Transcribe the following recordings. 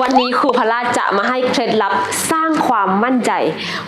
วันนี้ครูพลาจะมาให้เคล็ดลับสร้างความมั่นใจ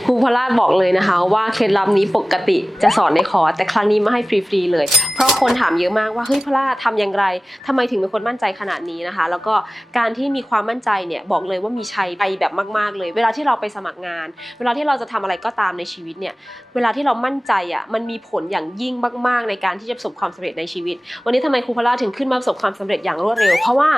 ครูพลาบอกเลยนะคะ ว่าเคล็ดลับนี้ปกติจะสอนในคอร์สแต่ครั้งนี้มาให้ฟรีๆเลย ราะคนถามเยอะมากว่าเฮ้ยพลาทำอย่างไรทำไมถึงเป็นคนมั่นใจขนาดนี้นะคะ แล้วก็การที่มีความมั่นใจเนี่ยบอกเลยว่ามีชัยไปแบบมาก ๆ เลย เวลาที่เราไปสมัครงาน เวลาที่เราจะทำอะไรก็ตามในชีวิตเนี่ยเวลาที่เรามั่นใจอะมันมีผลอย่างยิ่งมาก ๆ ในการที่จะประสบความสำเร็จในชีวิต วันนี้ทำไมครูพลาถึงขึ้นมาประสบความสำเร็จอย่างรวดเร็ว เพราะว่า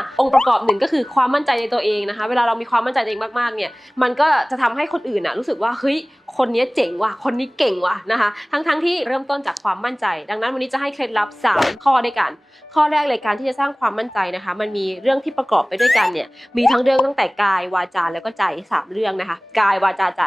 องค์ประกอบหนึ่งก็คือความมั่นใจในตัวเองนะคะ เวลาเรามีความมั่นใจในตัวเองมากๆเนี่ยมันก็จะทำให้คนอื่นน่ะรู้สึกว่าเฮ้ยคนนี้เจ๋งว่ะคนนี้เก่งว่ะนะคะ ทั้งๆที่เริ่มต้นจากความมั่นใจ ดังนั้นวันนี้จะให้เคล็ดลับ 3 ข้อด้วยกัน ข้อแรกเลยการที่จะสร้างความมั่นใจนะคะ มันมีเรื่องที่ประกอบไปด้วยกันเนี่ยมีทั้งเรื่องตั้งแต่กายวาจาแล้วก็ใจสามเรื่องนะคะกายวาจาใจ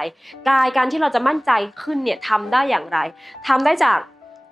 กายการที่เราจะมั่นใจขึ้นเนี่ยทำได้อย่างไรทำได้จาก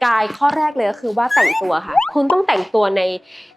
กายข้อแรกเลยก็คือว่าแต่งตัวค่ะ คุณต้องแต่งตัวใน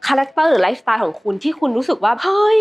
คาแรคเตอร์หรือไลฟ์สไตล์ของคุณที่คุณรู้สึกว่าเฮ้ย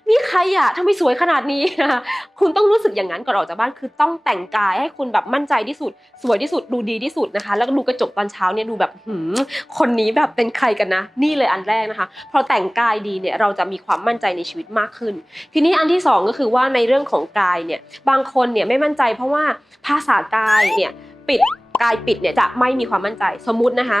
นี่ใครอะทำไมสวยขนาดนี้นะคะคุณต้องรู้สึกอย่างนั้นก่อนออกจากบ้านคือต้องแต่งกายให้คุณแบบมั่นใจที่สุด สวยที่สุดดูดีที่สุดนะคะ แล้วดูกระจกตอนเช้าเนี่ยดูแบบหืมคนนี้แบบเป็นใครกันนะ นี่เลยอันแรกนะคะ พอแต่งกายดีเนี่ยเราจะมีความมั่นใจในชีวิตมากขึ้น ทีนี้อันที่สองก็คือว่าในเรื่องของกายเนี่ยบางคนเนี่ยไม่มั่นใจเพราะว่าภาษากายเนี่ยปิด กายปิดเนี่ยจะไม่มีความมั่นใจสมมุตินะคะ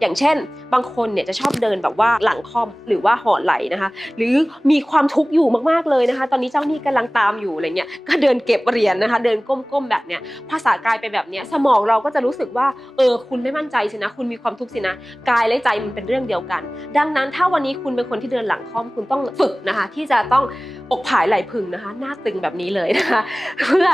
อย่างเช่น บางคนเนี่ยจะชอบเดินแบบว่าหลังค่อมหรือว่าห่อไหลนะคะ หรือมีความทุกข์อยู่มากๆเลยนะคะ ตอนนี้เจ้าหนี้กำลังตามอยู่อะไรเงี้ยก็เดินเก็บเหรียญนะคะ เดินก้มๆแบบเนี้ยภาษากายไปแบบเนี้ยสมองเราก็จะรู้สึกว่าเออคุณไม่มั่นใจสินะ คุณมีความทุกข์สินะกายและใจมันเป็นเรื่องเดียวกัน ดังนั้นถ้าวันนี้คุณเป็นคนที่เดินหลังค่อมคุณต้องฝึกนะคะ ที่จะต้องอกผายไหลพึงนะคะ หน้าตึงแบบนี้เลยนะคะ เพื่อ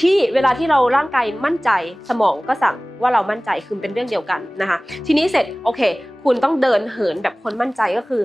ที่เวลาที่เราร่างกายมั่นใจสมองก็สั่งว่าเรามั่นใจคือเป็นเรื่องเดียวกันนะคะ ทีนี้เสร็จโอเค คุณต้องเดินเหินแบบคนมั่นใจก็คือ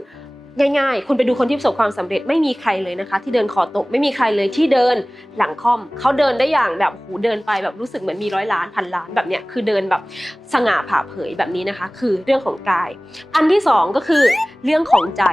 ง่ายๆ คุณไปดูคนที่ประสบความสำเร็จไม่มีใครเลยนะคะ ที่เดินคอตกไม่มีใครเลยที่เดินหลังค่อมเขาเดินได้อย่างแบบโหเดินไปแบบรู้สึกเหมือนมีร้อยล้านพันล้านแบบเนี้ยคือเดินแบบสง่าผ่าเผยแบบนี้นะคะ คือเรื่องของกาย อันที่สองก็คือเรื่องของใจ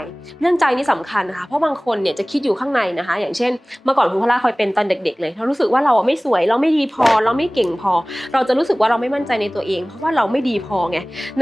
เรื่องใจนี่สำคัญนะคะ เพราะบางคนเนี่ยจะคิดอยู่ข้างในนะคะ อย่างเช่น เมื่อก่อนคุณพล่าเคยเป็นตอนเด็ก ๆ เลยเรารู้สึกว่าเราไม่สวยเราไม่ดีพอเราไม่เก่งพอ เราจะรู้สึกว่าเราไม่มั่นใจในตัวเอง เพราะว่าเราไม่ดีพอไง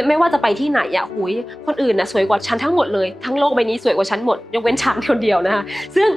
ไม่ว่าจะไปที่ไหนอะหุยคนอื่นนะสวยกว่าฉันทั้งหมดเลยทั้งโลกใบนี้สวยกว่าฉันหมด ยกเว้นฉันคนเดียวนะคะซึ่ง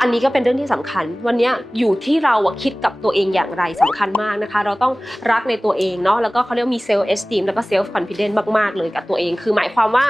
อันนี้ก็เป็นเรื่องที่สำคัญ วันนี้อยู่ที่เราคิดกับตัวเองอย่างไรสำคัญมากนะคะ เราต้องรักในตัวเองเนาะแล้วก็เขาเรียกมีเซลล์เอสติมแล้วก็เซลฟ์คอนฟิเดนซ์มากๆเลยกับตัวเอง คือหมายความว่า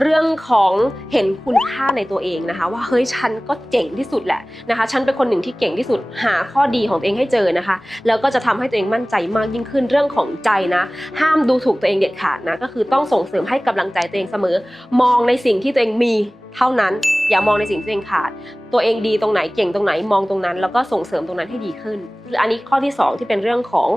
เรื่องของเห็นคุณค่าในตัวเองนะคะ ว่าเฮ้ยฉันก็เจ๋งที่สุดแหละนะคะ ฉันเป็นคนหนึ่งที่เก่งที่สุดหาข้อดีของตัวเองให้เจอนะคะ แล้วก็จะทำให้ตัวเองมั่นใจมากยิ่งขึ้นเรื่องของใจนะ ห้ามดูถูกตัวเองเด็ดขาดนะก็คือต้องส่งเสริมให้กำลังใจตัวเองเสมอ มองในสิ่งที่ตัวเองมีเท่านั้น อย่ามองในสิ่งที่ตัวเองขาด ตัวเองดีตรงไหนเก่งตรงไหนมองตรงนั้น แล้วก็ส่งเสริมตรงนั้นให้ดีขึ้น อันนี้ข้อที่สองที่เป็นเรื่องของ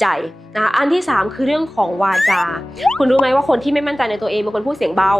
ใจนะคะอันที่สามคือเรื่องของวาจา คุณรู้ไหมว่าคนที่ไม่มั่นใจในตัวเองบางคนพูดเสียงเบา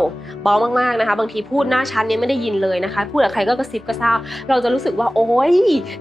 เบามากๆนะคะ บางทีพูดหน้าชั้นเนี่ยไม่ได้ยินเลยนะคะ พูดกับใครก็กระซิบกระซาบเราจะรู้สึกว่าโอ๊ย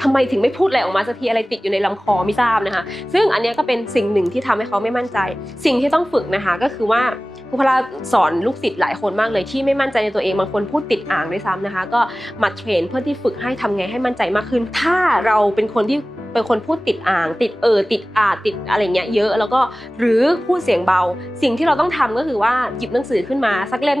ทำไมถึงไม่พูดอะไรออกมาสักทีอะไรติดอยู่ในลำคอไม่ทราบนะคะ ซึ่งอันนี้ก็เป็นสิ่งหนึ่งที่ทำให้เขาไม่มั่นใจ สิ่งที่ต้องฝึกนะคะก็คือว่า ครูพลาสอนลูกศิษย์หลายคนมากเลยที่ไม่มั่นใจในตัวเองบางคนพูดติดอ่างด้วยซ้ำนะคะ ก็มาเทรนเพื่อที่ฝึกให้ทำไงให้มั่นใจมากขึ้น ถ้าเราเป็นคนที่เป็นคนพูดติดอ่าง ติดเออติดอาติดอะไรเงี้ยเยอะ แล้วก็หรือพูดเสียงเบา สิ่งที่เราต้องทำก็คือว่าหยิบหนังสือขึ้นมาสักเล่ม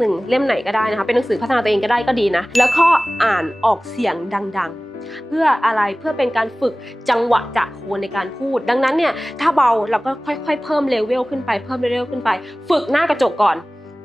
หนึ่งเล่มไหนก็ได้นะคะเป็นหนังสือพัฒนาตัวเองก็ได้ก็ดีนะแล้วก็อ่านออกเสียงดังๆ เพื่ออะไรเพื่อเป็นการฝึกจังหวะจะโคนในการพูด ดังนั้นเนี่ยถ้าเบาเราก็ค่อยๆ เพิ่มเลเวลขึ้นไปเพิ่มเลเวลขึ้นไป ฝึกหน้ากระจกก่อน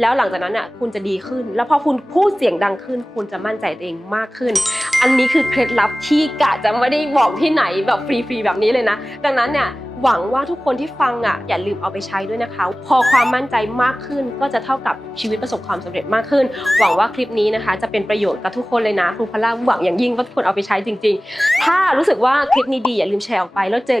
แล้วหลังจากนั้นอะคุณจะดีขึ้น แล้วพอคุณพูดเสียงดังขึ้น คุณจะมั่นใจตัวเองมากขึ้น อันนี้คือเคล็ดลับที่กะจะไม่ได้บอกที่ไหนแบบฟรีๆแบบนี้เลยนะ ดังนั้นเนี่ย หวังว่าทุกคนที่ฟังอะอย่าลืมเอาไปใช้ด้วยนะคะ พอความมั่นใจมากขึ้นก็จะเท่ากับชีวิตประสบความสำเร็จมากขึ้น หวังว่าคลิปนี้นะคะ จะเป็นประโยชน์กับทุกคนเลยนะครูพล่าหวังอย่างยิ่งว่าทุกคนเอาไปใช้จริง ๆ ถ้ารู้สึกว่าคลิปนี้ดีอย่าลืมแชร์ออกไป แล้วเจอ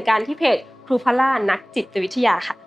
กันที่เพจครูพล่านักจิตวิทยาค่ะ